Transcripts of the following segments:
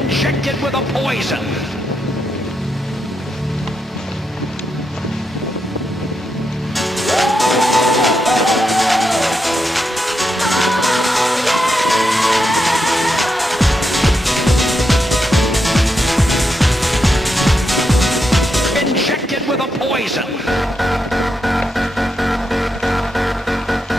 injected with a poison.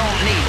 don't need